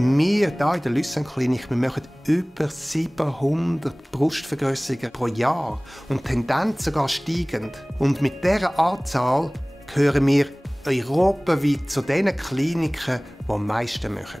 Wir hier in der Lüssen-Klinik, wir machen über 700 Brustvergrößerungen pro Jahr und Tendenz sogar steigend. Und mit dieser Anzahl gehören wir europaweit zu den Kliniken, die am meisten machen.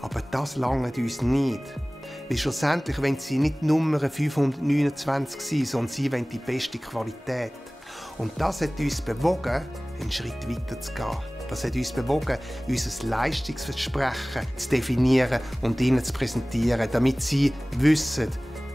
Aber das langt uns nicht. Weil schlussendlich wollen sie nicht Nummer 529 sein, sondern sie wollen die beste Qualität. Und das hat uns bewogen, einen Schritt weiter zu gehen. Das hat uns bewogen, unser Leistungsversprechen zu definieren und ihnen zu präsentieren, damit sie wissen,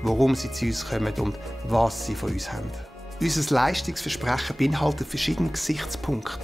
warum sie zu uns kommen und was sie von uns haben. Unser Leistungsversprechen beinhaltet verschiedene Gesichtspunkte.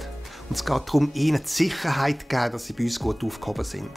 Und es geht darum, ihnen die Sicherheit zu geben, dass sie bei uns gut aufgehoben sind.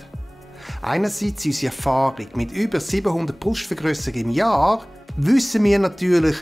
Einerseits unsere Erfahrung. Mit über 700 Brustvergrößerungen im Jahr wissen wir natürlich,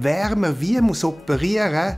wer wie muss operieren muss,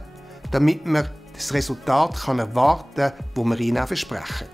damit man das Resultat kann erwarten kann, das wir ihnen auch versprechen.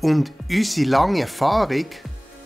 Und unsere lange Erfahrung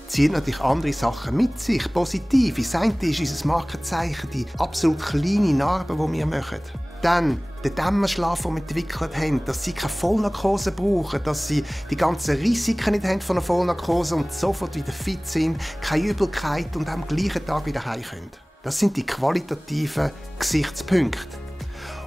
zieht natürlich andere Sachen mit sich, positiv. Das eine ist unser Markenzeichen, die absolut kleine Narben, die wir machen. Dann der Dämmerschlaf, den wir entwickelt haben, dass sie keine Vollnarkose brauchen, dass sie die ganzen Risiken nicht haben von einer Vollnarkose und sofort wieder fit sind, keine Übelkeit und am gleichen Tag wieder heim können. Das sind die qualitativen Gesichtspunkte.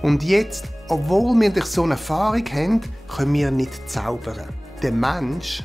Und jetzt, obwohl wir durch so eine Erfahrung haben, können wir nicht zaubern. Der Mensch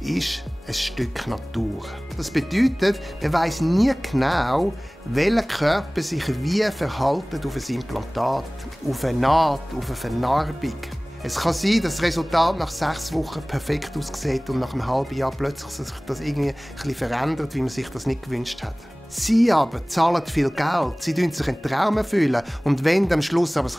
ist ein Stück Natur. Das bedeutet, man weiß nie genau, welcher Körper sich wie verhalten auf ein Implantat, auf eine Naht, auf eine Vernarbung. Es kann sein, dass das Resultat nach sechs Wochen perfekt aussieht und nach einem halben Jahr plötzlich sich das irgendwie ein bisschen verändert, wie man sich das nicht gewünscht hat. Sie aber zahlen viel Geld, sie tun sich einen Traum erfüllen und wollen am Schluss aber das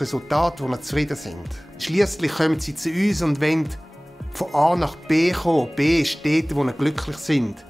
Resultat, wo sie zufrieden sind. Schließlich kommen sie zu uns und wollen von A nach B kommen. B ist dort, wo sie glücklich sind.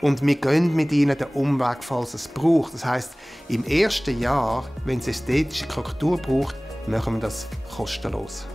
Und wir gehen mit ihnen den Umweg, falls es braucht. Das heißt, im ersten Jahr, wenn es ästhetische Korrektur braucht, machen wir das kostenlos.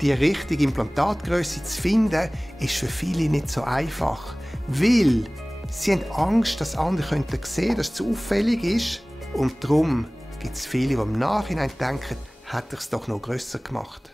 Die richtige Implantatgröße zu finden, ist für viele nicht so einfach, weil sie haben Angst, dass andere könnten sehen, dass es zu auffällig ist. Und darum gibt es viele, die im Nachhinein denken, hätte ich es doch noch grösser gemacht.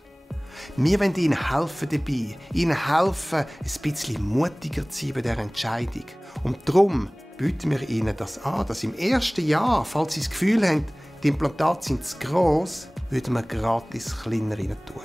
Wir wollen ihnen helfen dabei, ihnen helfen, ein bisschen mutiger zu sein bei dieser Entscheidung. Und darum bieten wir ihnen das an, dass im ersten Jahr, falls sie das Gefühl haben, die Implantate sind zu gross, würden wir gratis kleiner rein tun.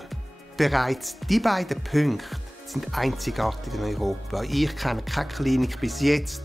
Bereits die beiden Punkte sind einzigartig in Europa. Ich kenne keine Klinik bis jetzt,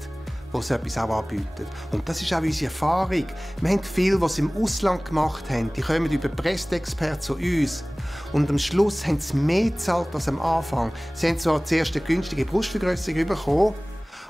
die so etwas auch anbietet. Und das ist auch unsere Erfahrung. Wir haben viel, was im Ausland gemacht haben. Die kommen über Pressexperten zu uns. Und am Schluss haben sie mehr gezahlt als am Anfang. Sie haben zwar zuerst eine günstige Brustvergrößerung bekommen,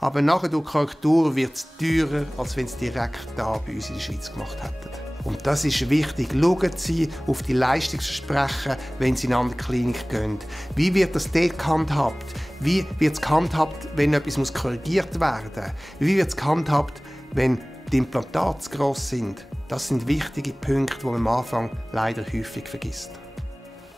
aber nachher durch Korrektur wird es teurer, als wenn sie direkt da bei uns in der Schweiz gemacht hätten. Und das ist wichtig. Schauen Sie auf die Leistungsversprechen, wenn Sie in eine andere Klinik gehen. Wie wird das dort gehandhabt? Wie wird es gehandhabt, wenn etwas korrigiert werden muss? Wie wird es gehandhabt, wenn die Implantate zu gross sind? Das sind wichtige Punkte, die man am Anfang leider häufig vergisst.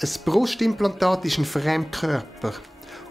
Ein Brustimplantat ist ein Fremdkörper.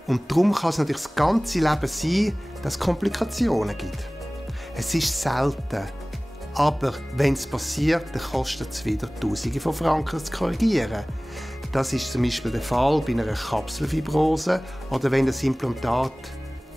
Und darum kann es natürlich das ganze Leben sein, dass es Komplikationen gibt. Es ist selten. Aber wenn es passiert, dann kostet es wieder Tausende von Franken zu korrigieren. Das ist zum Beispiel der Fall bei einer Kapselfibrose oder wenn das Implantat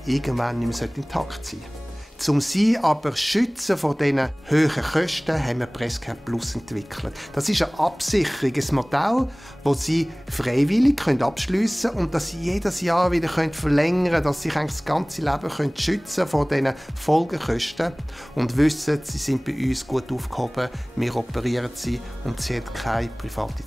irgendwann nicht mehr intakt sein sollte. Um sie aber schützen vor diesen hohen Kosten, haben wir Presscare Plus entwickelt. Das ist ein absicherungs Modell, das sie freiwillig abschliessen können und das sie jedes Jahr wieder verlängern können, dass sie sich das ganze Leben können schützen vor diesen Folgekosten und wissen, sie sind bei uns gut aufgehoben, wir operieren sie und sie haben keine privaten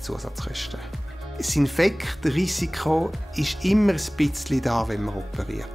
Zusatzkosten. Das Infektrisiko ist immer ein bisschen da, wenn man operiert.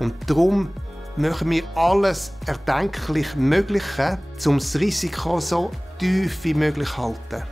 Und darum machen wir alles erdenklich Mögliche, um das Risiko so tief wie möglich zu halten.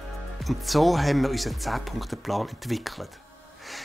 Und so haben wir unseren 10-Punkte-Plan entwickelt.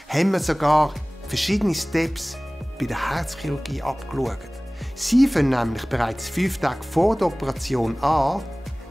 Haben wir sogar verschiedene Steps bei der Herzchirurgie abgeschaut. Sie fangen nämlich bereits fünf Tage vor der Operation an,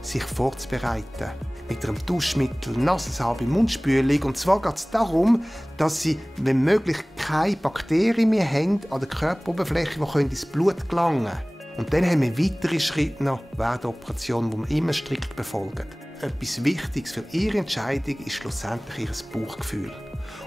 sich vorzubereiten mit einem Duschmittel, Nasensalbe, Mundspülung. Und zwar geht es darum, dass sie, wenn möglich, keine Bakterien mehr haben an der Körperoberfläche, die ins Blut gelangen können. Und dann haben wir weitere Schritte noch während der Operation, die wir immer strikt befolgen. Etwas Wichtiges für Ihre Entscheidung ist schlussendlich Ihr Bauchgefühl.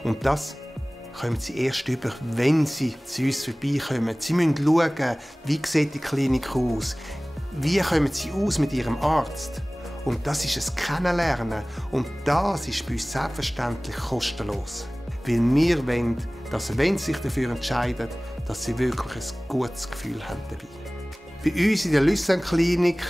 Und das kommen sie erst über, wenn sie zu uns vorbeikommen. Sie müssen schauen, wie sieht die Klinik aus, wie kommen sie aus mit ihrem Arzt. Und das ist ein Kennenlernen. Und das ist bei uns selbstverständlich kostenlos. Weil wir wollen, dass wenn sie sich dafür entscheiden, dass sie wirklich ein gutes Gefühl haben dabei. Bei uns in der Lüssen Klinik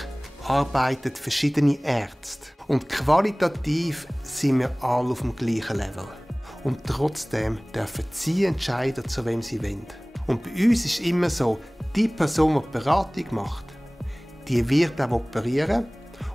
arbeiten verschiedene Ärzte. Und qualitativ sind wir alle auf dem gleichen Level. Und trotzdem dürfen sie entscheiden, zu wem sie wollen. Und bei uns ist immer so, die Person, die die Beratung macht, die wird auch operieren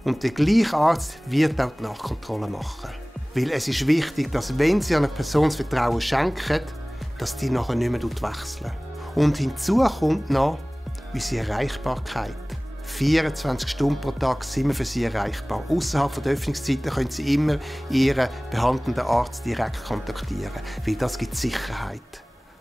und der gleiche Arzt wird auch die Nachkontrolle machen. Weil es ist wichtig, dass wenn Sie einer Person das Vertrauen schenken, dass die nachher nicht mehr wechseln. Und hinzu kommt noch unsere Erreichbarkeit. 24 Stunden pro Tag sind wir für Sie erreichbar. Außerhalb der Öffnungszeiten können Sie immer Ihren behandelnden Arzt direkt kontaktieren, weil das gibt Sicherheit.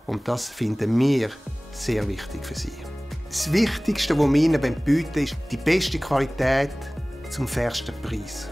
Und das finden wir sehr wichtig für Sie. Das Wichtigste, was wir Ihnen bieten ist die beste Qualität zum fairsten Preis.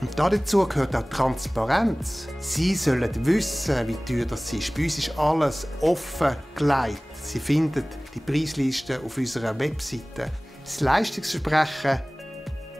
Und dazu gehört auch Transparenz. Sie sollen wissen, wie teuer das ist. Bei uns ist alles offen gelegt. Sie finden die Preisliste auf unserer Webseite. Das Leistungsversprechen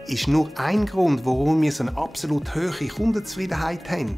ist nur ein Grund, warum wir so eine absolut hohe Kundenzufriedenheit haben.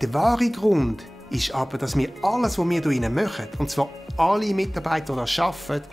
Der wahre Grund ist aber, dass wir alles, was wir hier machen, und zwar alle Mitarbeiter, die das arbeiten,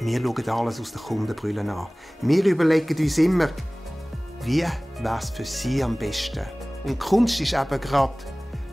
wir schauen alles aus der Kundenbrille an. Wir überlegen uns immer, wie es für sie am besten. Und Kunst ist eben gerade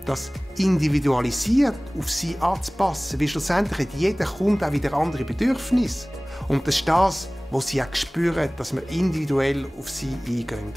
das individualisiert auf sie anzupassen, weil schlussendlich hat jeder Kunde auch wieder andere Bedürfnisse. Und das ist das, was sie auch spüren, dass wir individuell auf sie eingehen.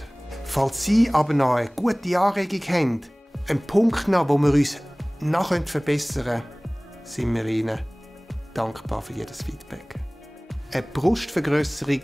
Falls Sie aber noch eine gute Anregung haben, einen Punkt noch, wo wir uns noch verbessern können, sind wir Ihnen dankbar für jedes Feedback. Eine Brustvergrößerung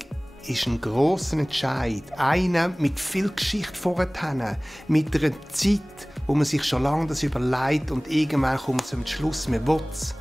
ist ein grosser Entscheid. Einer mit viel Geschichte vorher, mit einer Zeit, wo man sich schon lange das überlegt und irgendwann kommt zum Schluss, man will es.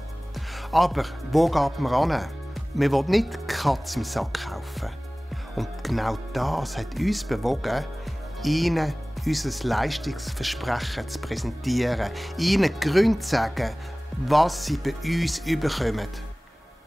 Aber wo geht man ran? Man will nicht Katz im Sack kaufen. Und genau das hat uns bewogen, ihnen unser Leistungsversprechen zu präsentieren, ihnen Gründe zu sagen, was sie bei uns überkommen,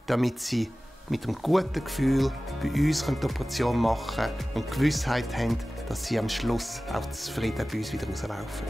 damit sie mit einem guten Gefühl bei uns die Operation machen und die Gewissheit haben, dass sie am Schluss auch zufrieden bei uns wieder rauslaufen.